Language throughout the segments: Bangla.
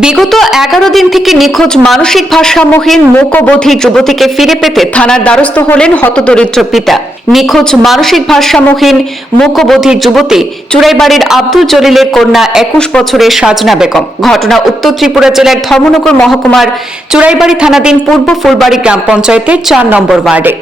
বিগত এগারো দিন থেকে নিখোঁজ মানসিক ভারসাম্যহীন মূকবধির যুবতীকে ফিরে পেতে থানার দ্বারস্থ হলেন হতদরিদ্র পিতা। নিখোঁজ মানসিক ভারসাম্যহীন মূকবধির যুবতী চুরাইবাড়ির আব্দুল জলিলের কন্যা একুশ বছরের সাজনা বেগম। ঘটনা উত্তর ত্রিপুরা জেলার ধর্মনগর মহকুমার চুরাইবাড়ি থানাধীন পূর্ব ফুলবাড়ি গ্রাম পঞ্চায়েতের চার নম্বর ওয়ার্ডে।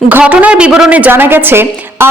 ঘটনার বিবরণে জানা গেছে,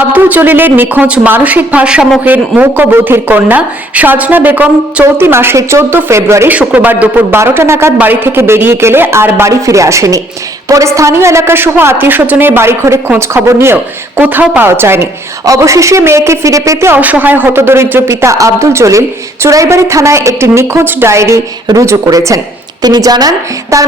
আব্দুল জলিলের নিখোঁজ মানসিক ভারসাম্যহীন মৌকবধির কন্যা সাজনা বেগম চলতি মাসে চোদ্দ ফেব্রুয়ারি শুক্রবার দুপুর বারোটা নাগাদ বাড়ি থেকে বেরিয়ে গেলে আর বাড়ি ফিরে আসেনি। পরে স্থানীয় এলাকা সহ আত্মীয় স্বজনের বাড়ি ঘরে খোঁজ খবর নিয়েও কোথাও পাওয়া যায়নি। অবশেষে মেয়েকে ফিরে পেতে অসহায় হতদরিদ্র পিতা আব্দুল জলিল চুরাইবাড়ি থানায় একটি নিখোঁজ ডায়েরি রুজু করেছেন। তিনি জানান, তার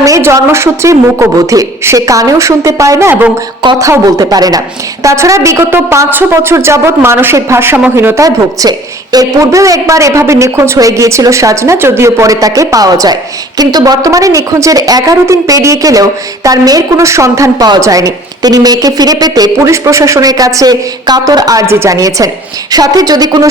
মেয়ে জন্মসূত্রে মূকবধির সে কানেও শুনতে পায় না এবং কথাও বলতে পারে না। তাছাড়া বিগত পাঁচশো বছর যাবৎ মানসিক ভারসাম্যহীনতায় ভুগছে। এর পূর্বেও একবার এভাবে নিখোঁজ হয়ে গিয়েছিল সাজনা, যদিও পরে তাকে পাওয়া যায়। কিন্তু বর্তমানে নিখোঁজের এগারো দিন পেরিয়ে গেলেও তার মেয়ের কোনো সন্ধান পাওয়া যায়নি। তিনি মেয়েকে ফিরে পেতে পুলিশ প্রশাসনের কাছে কাতর আর্জি জানিয়েছেন। সাথে যদি কোনো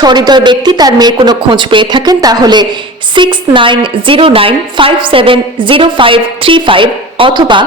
সহৃদয় ব্যক্তি তার মেয়ের কোনো খোঁজ পেয়ে থাকেন, তাহলে six nine zero nine five seven zero five three five অথবা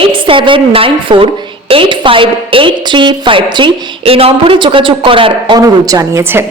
eight seven nine four eight five eight three five three এই নম্বরে যোগাযোগ করার অনুরোধ জানিয়েছেন।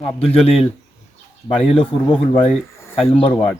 আব্দুল জলিল, বাড়ি হলো পূর্ব ফুলবাড়ি, চার নম্বর ওয়ার্ড।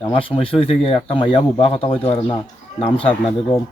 আমার সমস্যা হয়েছে গিয়ে একটা মাইয়া বুবা কথা কইতে পারে না, নাম সাধনা বেগম।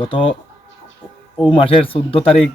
গত ও মাসের চোদ্দ তারিখ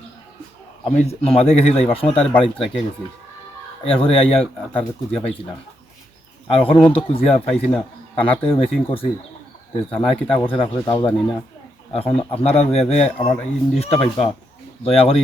আমি নমাদে গেছি যাইবার সময় তার বাড়িতে রেখে গেছি। এরপরে আইয়া তার খুঁজিয়া পাইছি না আর এখন পর্যন্ত খুঁজিয়া পাইছি না। থানাতেও মেসিং করছি থানায় কিতা করছে তারপরে তাও জানি না। এখন আপনারা যে যে আমার এই নিউজটা পাইবা দয়া করি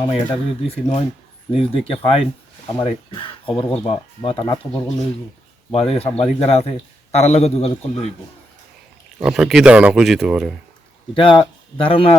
আমার এটা যদি চিনইন নিউজ দেখে ফাইন আমার খবর করবা বা থানাত খবর করলে হইব বা এই সাংবাদিক যারা আছে তার লগে যোগাযোগ করলে হইব। আপনার কি ধারণা খুঁজিত পারে? এটা ধারণা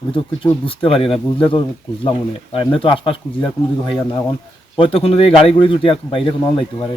আমি তো কিছু বুঝতে পারি না বুঝলে তো খুঁজলাম মনে। আর এমনি তো আশপাশ খুঁজলে কোনো দিকে ভাইয়া না। এখন হয়তো কোনো দিকে গাড়ি গুড়ি ছুটি বাইরে কোনো যাইতে পারে।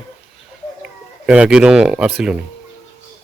এরা কীরকম আসছিল নি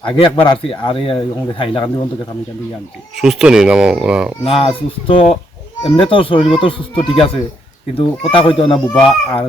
আগে একবার আসি আর এই হাইলাকান্দি বন্ধ গেছে আমি কান্দি আনছি? সুস্থ নি না না সুস্থ এমনি তো শরীরগত সুস্থ ঠিক আছে কিন্তু কথা কইতো না বুবা। আর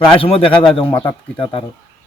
প্রায় সময় দেখা যায় যেমন মাথাত কিতা তার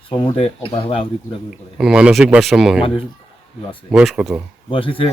সমুদে অবাই হবাই আউরি ঘুরে ঘুরে করে। মানে মানসিক ইয়ে আছে। বয়স কত? বয়স হচ্ছে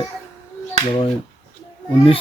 উনিশ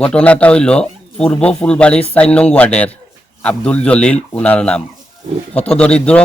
ঘটনাটা হইল পূর্ব ফুলবাড়ির চার নং ওয়ার্ডের আব্দুল জলিল উনার নাম। হতদরিদ্র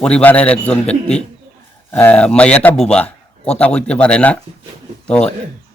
পরিবারের একজন ব্যক্তি। মাইয়াটা বুবা, কথা কইতে পারে না। তো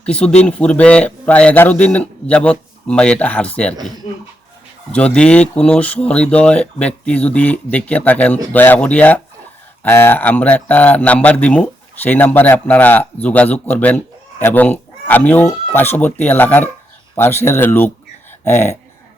কিছুদিন পূর্বে প্রায় এগারো দিন যাবৎ মাইয়াটা হারছে আর কি। যদি কোনো সহৃদয় ব্যক্তি যদি দেখিয়া থাকেন, দয়া করিয়া আমরা একটা নাম্বার দিমু। সেই নাম্বারে আপনারা যোগাযোগ করবেন এবং আমিও পার্শ্ববর্তী এলাকার পাশের লোক হ্যাঁ,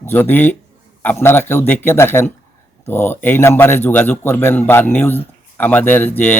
যদি আপনারা কেউ দেখে থাকেন তো এই নাম্বারে যোগাযোগ করবেন বা নিউজ আমাদের যে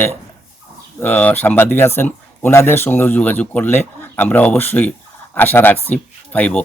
সাংবাদিক আছেন ওনাদের সঙ্গেও যোগাযোগ করলে আমরা অবশ্যই আশা রাখছি পাইব।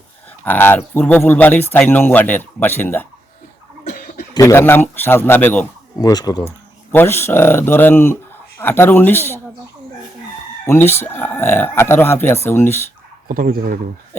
আর পূর্ব ফুলবাড়ি স্থায়ী নং ওয়ার্ডের বাসিন্দা? এটার নাম সাজনা বেগম। বয়স কত? বয়স ধরেন আঠারো উনিশ। উনিশ আঠারো হাফে আছে উনিশ। কথা কইতে পারে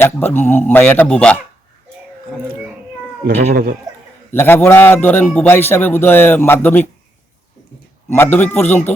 একবার মাইয়াটা বুবা। লেখাপড়া লেখাপড়া ধরেন বুবা হিসাবে বোধহয় মাধ্যমিক মাধ্যমিক পর্যন্ত।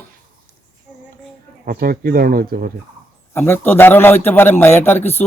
আপনার কি ধারণা হইতে পারে? আমরা তো ধারণা হইতে পারে মায়াটার কিছু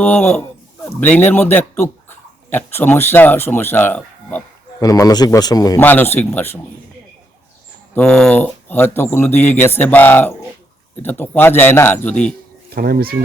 ব্রেইনের মধ্যে একটু এক সমস্যা সমস্যা মানে মানসিক ভারসাম্য মানসিক ভারসাম্য তো হয়তো কোনো দিকে গেছে বা এটা তো পাওয়া যায় না যদি থানায় মিসিং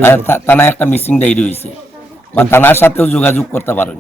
থানায় একটা মিসিং ডায়েরি হয়েছে বা থানার সাথেও যোগাযোগ করতে পারেন।